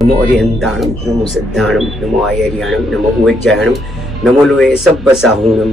અરિહંતાણમ નમો સિદ્ધાણમ નમો આયર્યાણમ નમો ઉવજ્જાયણમ નમો લોએ સબ્બ સાહુણમ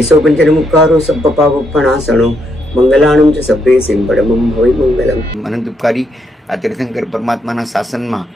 એસો પંચનમુકારો સબ્બ પાવપણાસણો મંગલાણમ ચ સભ્ય સિંબળમમ હોય મંગલમ અનંત ઉપકારી આ તીર્થંકર પરમાત્માના શાસનમાં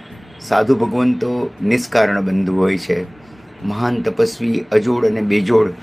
સાધુ ભગવંતો નિષ્કારણ બંધુ હોય છે. મહાન તપસ્વી અજોડ અને બેજોડ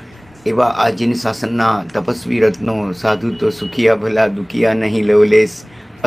એવા આજની શાસનના તપસ્વી રત્નો સાધુ તો સુખિયા ભલા દુખિયા નહીં લવલેશ,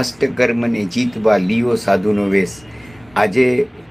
અષ્ટકર્મને જીતવા લીઓ સાધુનો વેશ. આજે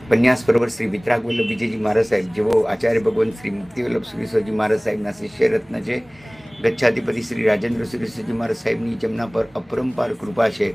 પન્યાસ પર્વત શ્રી વિતરાગ વલ્લભ વિજયજી મહારાજ સાહેબ જેવો આચાર્ય ભગવાન શ્રી મુક્તિ વલ્લભ સુરેશ્વરજી મહારાજ સાહેબના શિષ્ય રત્ન છે, ગચ્છાધિપતિ શ્રી રાજેન્દ્ર સુરેશ્વરજી મહારાજ સાહેબની જેમના પર અપરંપાર કૃપા છે,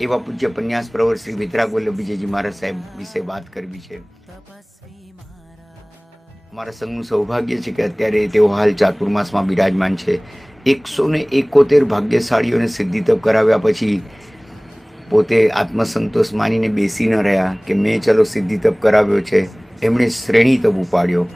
એવા પૂજ્ય પન્યાસ પ્રવર શ્રી વિતરાગ વલ્લભ વિજયજી મહારાજ સાહેબ વિશે વાત કરવી છે. મારા સંઘનું સૌભાગ્ય છે કે અત્યારે તેઓ હાલ ચાતુર્માસમાં બિરાજમાન છે. એકસો ને એકોતેર ભાગ્યશાળીઓને સિદ્ધિ તપ કરાવ્યા પછી પોતે આત્મસંતોષ માનીને બેસી ન રહ્યા કે મેં ચલો સિદ્ધિ તપ કરાવ્યો છે એમણે શ્રેણી તપ ઉપાડ્યો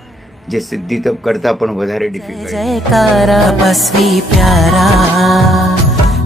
જે સિદ્ધિ તપ કરતાં પણ વધારે ડિફિકલ્ટ તપસ્વી પ્યારા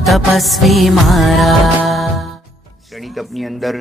તપસ્વી તપની અંદર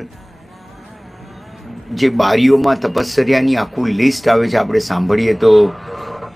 જે બારીઓમાં તપશ્ચર્યાની આખું લિસ્ટ આવે છે આપણે સાંભળીએ તો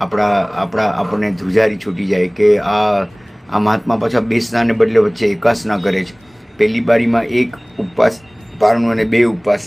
આપણા આપણા આપણને ધ્રુજારી છૂટી જાય કે આ આ મહાત્મા પાછા બે બદલે વચ્ચે એકાસના કરે છે. પહેલી બારીમાં એક ઉપવાસ પારણું અને બે ઉપવાસ.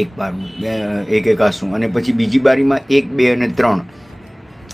એક પારણું એક એકાસું અને પછી બીજી બારીમાં એક બે અને ત્રણ.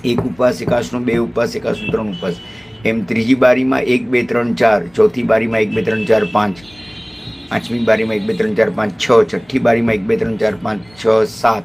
એક ઉપવાસ એકાસનું બે ઉપવાસ એકાસું ત્રણ ઉપવાસ. એમ ત્રીજી બારીમાં એક બે ત્રણ ચાર. ચોથી બારીમાં એક બે ત્રણ ચાર પાંચ. પાંચમી બારીમાં એક બે ત્રણ ચાર પાંચ છ. છઠ્ઠી બારીમાં એક બે ત્રણ ચાર પાંચ છ સાત.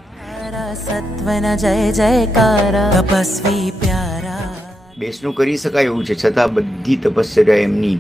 સત્વન જય જયકાર. તપસ્વી પ્યારા. બેસનું કરી શકાય એવું છે છતાં બધી તપસ્યા એમની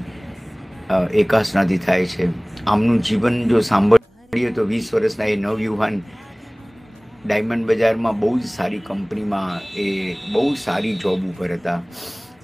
એકાસનાથી થાય છે. આમનું જીવન જો સાંભળીએ તો વીસ વર્ષના એ નવયુવાન ડાયમંડ બજારમાં બહુ જ સારી કંપનીમાં એ બહુ સારી જોબ ઉપર હતા.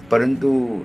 પરંતુ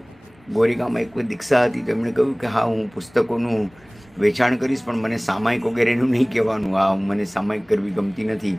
ગોરેગામાં એક દીક્ષા હતી તો એમણે કહ્યું કે, હા, હું પુસ્તકોનું વેચાણ કરીશ, પણ મને સામાયિક વગેરેનું નહીં કહેવાનું. આ મને સામાયિક કરવી ગમતી નથી.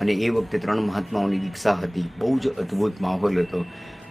અને એ વખતે ત્રણ મહાત્માઓની દીક્ષા હતી. બહુ જ અદ્ભુત માહોલ હતો.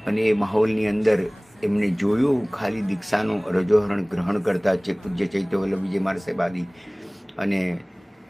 અને એ માહોલની અંદર એમણે જોયું, ખાલી દીક્ષાનું રજોહરણ ગ્રહણ કરતા છે પૂજ્ય ચૈત્ય વલ્લભ વિજય મહારાજ સાહેબ આદિ. અને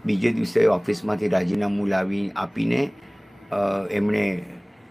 બીજે દિવસે ઓફિસમાંથી રાજીનામું લાવી આપીને એમણે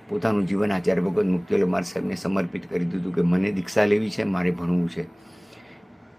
પોતાનું જીવન આચાર્ય ભગવત મુક્તિલો મહારાજ સાહેબને સમર્પિત કરી દીધું કે મને દીક્ષા લેવી છે, મારે ભણવું છે.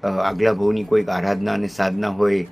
આગલા ભાવની કોઈક આરાધના અને સાધના હોય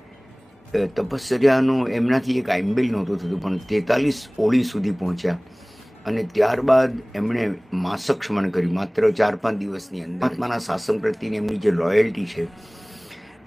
તપશ્ચર્યાનું એમનાથી એક આઇમ્બેલ નહોતું થતું, પણ તેતાલીસ ઓળી સુધી પહોંચ્યા. અને ત્યારબાદ એમણે માસક્ષમણ કર્યું. માત્ર ચાર પાંચ દિવસની અંદર આત્માના શાસન પ્રત્યેની એમની જે લોયલ્ટી છે,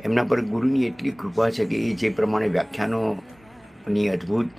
એમના પર ગુરુની એટલી કૃપા છે કે એ જે પ્રમાણે વ્યાખ્યાનોની અદ્ભુત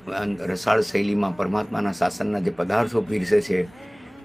રસાળ શૈલીમાં પરમાત્માના શાસનના જે પદાર્થો પીરસે છે,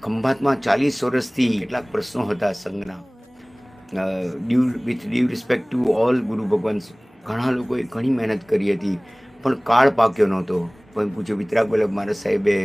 ખંભાતમાં ચાલીસ વર્ષથી કેટલાક પ્રશ્નો હતા સંઘના. Due with due respect to all ગુરુ ભગવાન ઘણા લોકોએ ઘણી મહેનત કરી હતી, પણ કાળ પાક્યો નહોતો. પણ પૂછ્યો વિતરાગ વલ્લભ મહારાજ સાહેબે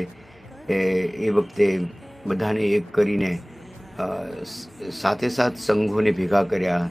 એ વખતે બધાને એક કરીને સાથે સાથ સંઘોને ભેગા કર્યા.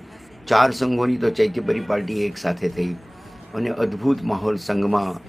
ચાર સંઘોની તો ચૈત્યપરી પાર્ટી એક સાથે થઈ. અને અદ્ભુત માહોલ સંઘમાં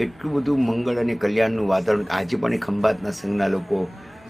એટલું બધું મંગળ અને કલ્યાણનું વાતાવરણ, આજે પણ ખંભાતના સંઘના લોકો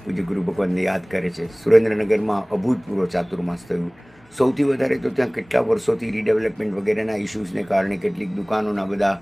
પૂજ્ય ગુરુ ભગવાનને યાદ કરે છે. સુરેન્દ્રનગરમાં અભૂતપૂર્વ ચાતુર્માસ થયું. સૌથી વધારે તો ત્યાં કેટલા વર્ષોથી રીડેવલપમેન્ટ વગેરેના ઇસ્યુઝને કારણે કેટલીક દુકાનોના બધા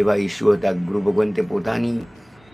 એવા ઇસ્યુ હતા. ગુરુ ભગવંતે પોતાની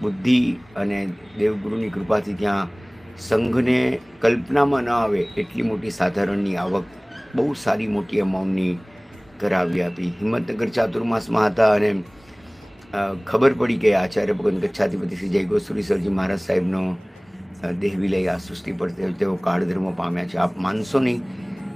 બુદ્ધિ અને દેવગુરુની કૃપાથી ત્યાં સંઘને કલ્પનામાં ન આવે એટલી મોટી સાધારણની આવક બહુ સારી મોટી અમાઉન્ટની કરાવી આપી. હિંમતનગર ચાતુર્માસમાં હતા અને ખબર પડી કે આચાર્ય ભગવાન કચ્છાધિપતિ શ્રી જય સરજી મહારાજ સાહેબનો દેહ વિલય આ સૃષ્ટિ પર તેઓ કાળધર્મ પામ્યા છે. આપ માનશો નહીં?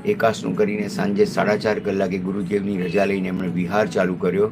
એકાસનું કરીને સાંજે સાડા ચાર કલાકે ગુરુદેવની રજા લઈને એમણે વિહાર ચાલુ કર્યો.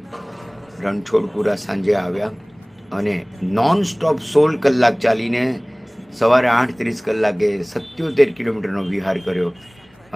રણછોડપુરા સાંજે આવ્યા. અને નોન સ્ટોપ સોળ કલાક ચાલીને સવારે આઠ ત્રીસ કલાકે સત્યોતેર કિલોમીટરનો વિહાર કર્યો.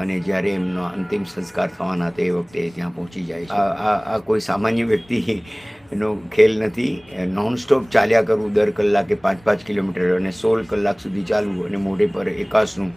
અને જ્યારે એમનો અંતિમ સંસ્કાર થવાના તે વખતે ત્યાં પહોંચી જાય આ આ કોઈ સામાન્ય વ્યક્તિનો ખેલ નથી. નોન સ્ટોપ ચાલ્યા કરવું દર કલાકે પાંચ પાંચ કિલોમીટર અને સોળ કલાક સુધી ચાલવું અને મોઢે પર એકાશનું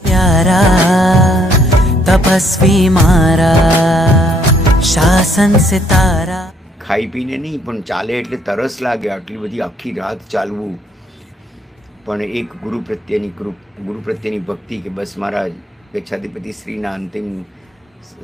પ્યારા, તપસ્વી મારા, શાસન સિતારા. ખાઈ પીને નહીં, પણ ચાલે એટલે તરસ લાગે આટલી બધી આખી રાત ચાલવું. પણ એક ગુરુ પ્રત્યેની ગુરુ પ્રત્યેની ભક્તિ કે બસ મારા ગચ્છાધિપતિ શ્રીના અંતિમ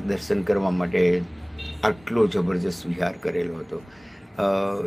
દર્શન કરવા માટે આટલો જબરજસ્ત વિહાર કરેલો હતો.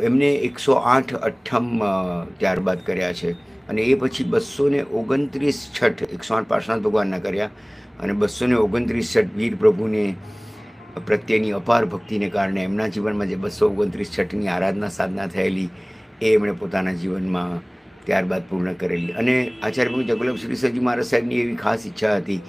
એમને એકસો આઠ અઠ્ઠમ ત્યારબાદ કર્યા છે. અને એ પછી બસો ને ઓગણત્રીસ છઠ, એકસો આઠ પાર્શ્વનાથ ભગવાનના કર્યા. અને બસો ને ઓગણત્રીસ છઠ વીર પ્રભુને પ્રત્યેની અપાર ભક્તિને કારણે એમના જીવનમાં જે બસો ઓગણત્રીસ છઠની આરાધના સાધના થયેલી, એ એમણે પોતાના જીવનમાં ત્યારબાદ પૂર્ણ કરેલી. અને આચાર્ય જગોલમ શ્રી સજી મહારાજ સાહેબની એવી ખાસ ઈચ્છા હતી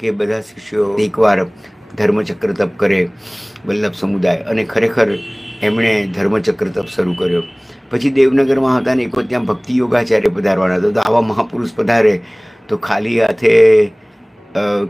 કે બધા શિષ્યો એકવાર ધર્મચક્ર તપ કરે વલ્લભ સમુદાય. અને ખરેખર એમણે ધર્મચક્ર તપ શરૂ કર્યો. પછી દેવનગરમાં હતા ને એક વખત ત્યાં ભક્તિ યોગાચાર્ય પધારવાના હતા. તો આવા મહાપુરુષ પધારે તો ખાલી હાથે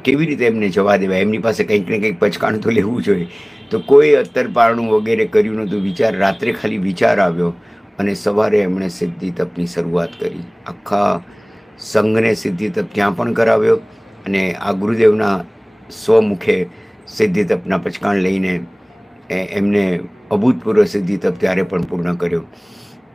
કેવી રીતે એમને જવા દેવાય? એમની પાસે કંઈક ને કંઈક પચકાણું તો લેવું જોઈએ તો કોઈ અત્તરપારણું વગેરે કર્યું નહોતું. વિચાર, રાત્રે ખાલી વિચાર આવ્યો અને સવારે એમણે સિદ્ધિ તપની શરૂઆત કરી. આખા સંઘને સિદ્ધિ તપ ત્યાં પણ કરાવ્યો અને આ ગુરુદેવના સ્વમુખે સિદ્ધિ તપના પચકાણ લઈને એમને અભૂતપૂર્વ સિદ્ધિ તપ ત્યારે પણ પૂર્ણ કર્યો.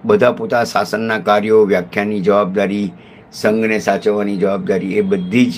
બધા પોતા શાસનના કાર્યો વ્યાખ્યાની જવાબદારી, સંઘને સાચવવાની જવાબદારી એ બધી જ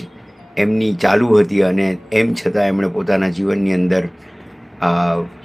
એમની ચાલુ હતી અને એમ છતાં એમણે પોતાના જીવનની અંદર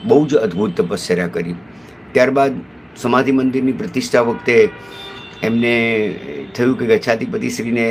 બહુ જ અદ્ભુત તપસ્યા કરી. ત્યારબાદ સમાધિ મંદિરની પ્રતિષ્ઠા વખતે એમને થયું કે ગચ્છાધિપતિ શ્રીને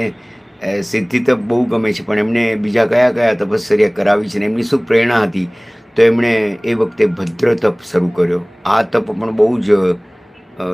સિદ્ધિ તપ બહુ ગમે છે, પણ એમને બીજા કયા કયા તપશ્ચર્યા કરાવી છે ને એમની શું પ્રેરણા હતી, તો એમણે એ વખતે ભદ્ર તપ શરૂ કર્યો. આ તપ પણ બહુ જ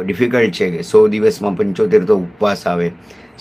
ડિફિકલ્ટ છે કે સો દિવસમાં પંચોતેર તો ઉપવાસ આવે.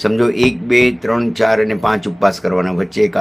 સમજો, એક, બે, ત્રણ, ચાર અને પાંચ ઉપવાસ કરવાના, વચ્ચે એક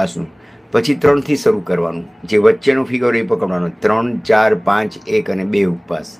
પછી ત્રણથી શરૂ કરવાનું. જે વચ્ચેનો ફિગર એ પકડવાનો. ત્રણ, ચાર, પાંચ, એક અને બે ઉપવાસ.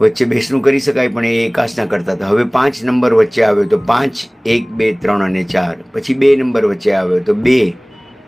વચ્ચે બેસણું કરી શકાય, પણ એ એકાસના કરતા હતા. હવે પાંચ નંબર વચ્ચે આવ્યો તો પાંચ, એક, બે, ત્રણ અને ચાર. પછી બે નંબર વચ્ચે આવ્યો તો બે,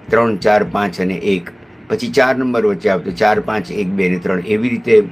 ત્રણ, ચાર, પાંચ અને એક. પછી ચાર નંબર વચ્ચે આવ્યો તો ચાર, પાંચ, એક, બે અને ત્રણ. એવી રીતે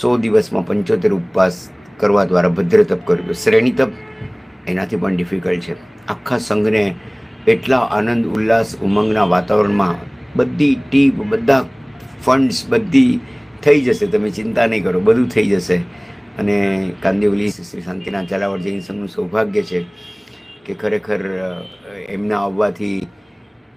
સો દિવસમાં પંચોતેર ઉપવાસ કરવા દ્વારા ભદ્ર તપ કર્યું. શ્રેણી તપ એનાથી પણ ડિફિકલ્ટ છે. આખા સંઘને એટલા આનંદ, ઉલ્લાસ, ઉમંગના વાતાવરણમાં બધી ટીપ બધા ફંડ્સ બધી થઈ જશે. તમે ચિંતા નહીં કરો, બધું થઈ જશે. અને કાંદિવલી શ્રી શાંતિના ઝાલાવાડ જૈન સંઘનું સૌભાગ્ય છે કે ખરેખર એમના આવવાથી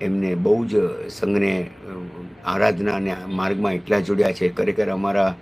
એમને બહુ જ સંઘને આરાધના અને માર્ગમાં એટલા જોડ્યા છે. ખરેખર અમારા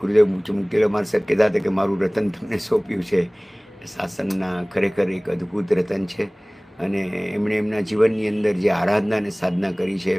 ગુરુદેવ મુક્તિલ અમારા સર કહેતા હતા કે મારું રતન તમને સોંપ્યું છે. શાસનના ખરેખર એક અદ્ભુત રતન છે. અને એમણે એમના જીવનની અંદર જે આરાધના અને સાધના કરી છે,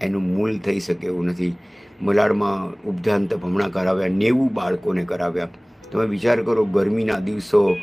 એનું મૂળ થઈ શકે એવું નથી. મલાડમાં ઉપધાન હમણાં કરાવ્યા, નેવું બાળકોને કરાવ્યા. તમે વિચાર કરો, ગરમીના દિવસો,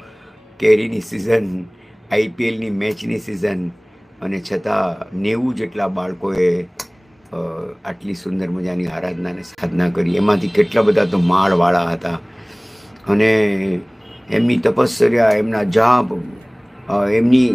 કેરીની સિઝન આઈપીએલની મેચની સિઝન અને છતાં નેવું જેટલા બાળકોએ આટલી સુંદર મજાની આરાધના અને સાધના કરી. એમાંથી કેટલા બધા તો માળવાળા હતા. અને એમની તપશ્ચર્યા એમના જાપ એમની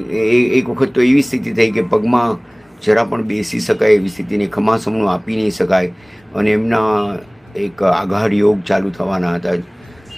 એક વખત તો એવી સ્થિતિ થઈ કે પગમાં જરા પણ બેસી શકાય એવી સ્થિતિને ખમાસમણું આપી નહીં શકાય અને એમના એક આઘાર યોગ ચાલુ થવાના હતા.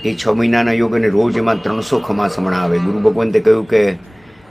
એ છ મહિનાના યોગ અને રોજ એમાં ત્રણસો ખમાસમણા આવે. ગુરુ ભગવંતે કહ્યું કે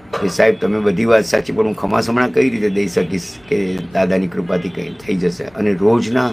કે સાહેબ, તમે બધી વાત સાચી, પણ હું ખમાસમણા કઈ રીતે દઈ શકીશ? કે દાદાની કૃપાથી કંઈ થઈ જશે. અને રોજના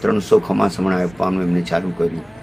ત્રણસો ખમાસમણા આપવાનું એમને ચાલુ કર્યું.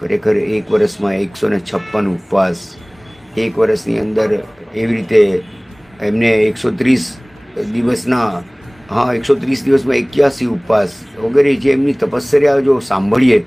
ખરેખર એક વર્ષમાં એકસો ને છપ્પન ઉપવાસ, એક વર્ષની અંદર એવી રીતે એમને એકસો ત્રીસ દિવસના, હા, એકસો ત્રીસ દિવસમાં એક્યાસી ઉપવાસ વગેરે જે એમની તપશ્ચર્યા જો સાંભળીએ,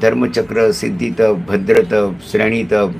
ધર્મચક્ર સિદ્ધિ તપ ભદ્ર તપ શ્રેણી તપ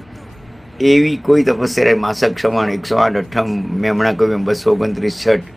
એવી કોઈ તપસ્યા માસક ક્ષમણ એકસો આઠ અઠ્ઠમ મેં હમણાં કહ્યું એમ, બસો ઓગણત્રીસ છઠ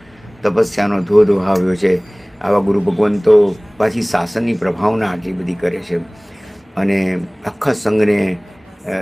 તપસ્યાનો ધોધ આવ્યો છે. આવા ગુરુ ભગવંતો પાછી શાસનની પ્રભાવના આટલી બધી કરે છે. અને આખા સંઘને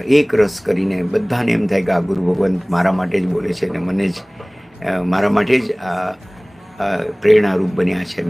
એક રસ કરીને બધાને એમ થાય કે આ ગુરુ ભગવંત મારા માટે જ બોલે છે અને મને જ મારા માટે જ આ પ્રેરણારૂપ બન્યા છે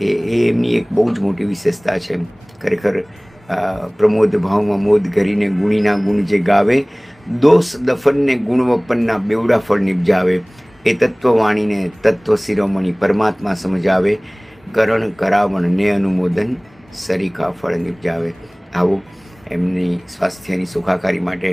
એ એ એમની એક બહુ જ મોટી વિશેષતા છે ખરેખર પ્રમોદ ભાવમાં મોદ કરીને ગુણીના ગુણ જે ગાવે, દોષ દફનને ગુણવપનના બેવડા ફળ નિપજાવે. એ તત્વવાણીને તત્વ શિરોમણી પરમાત્મા સમજાવે. કરણ, કરાવણ ને અનુમોદન સરીખા ફળ નિપજાવે. આવો. એમની સ્વાસ્થ્યની સુખાકારી માટે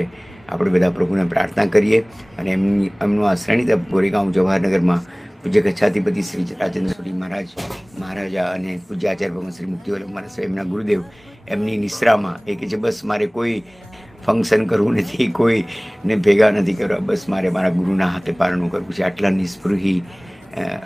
આપણે બધા પ્રભુને પ્રાર્થના કરીએ અને એમની, એમનું આ શ્રેણીત ગોરેગાંવ જવાહરનગરમાં પૂજ્ય કચ્છાધિપતિ શ્રી રાજેન્દ્ર સુરી મહારાજ, મહારાજા અને પૂજ્ય આચાર્ય ભગવાન શ્રી મુક્તિવલ્લભ મહારાજ એમના ગુરુદેવ, એમની નિશ્રામાં એ કે છે, બસ મારે કોઈ ફંક્શન કરવું નથી, કોઈને ભેગા નથી કરવા. બસ મારે મારા ગુરુના હાથે પારણું કરવું છે. આટલા નિસ્પૃહી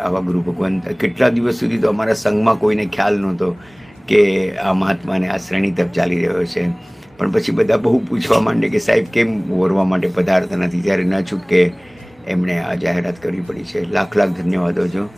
આવા ગુરુ ભગવાન. કેટલા દિવસ સુધી તો અમારા સંઘમાં કોઈને ખ્યાલ નહોતો. કે આ મહાત્માને આ શ્રેણી તરફ ચાલી રહ્યો છે. પણ પછી બધા બહુ પૂછવા માંડે કે સાહેબ, કેમ ઓરવા માટે પદાર્થ નથી? ત્યારે ન છૂટકે એમણે આ જાહેરાત કરવી પડી છે. લાખ લાખ ધન્યવાદો છો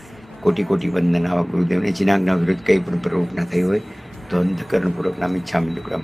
કોટી કોટી વંદન આવા ગુરુદેવને. જીનાગના વિરુદ્ધ કંઈ પણ પ્રવૃત્તિ ના થઈ હોય તો અંધકરણપૂર્વક નામ ઈચ્છા મિલુક્રમ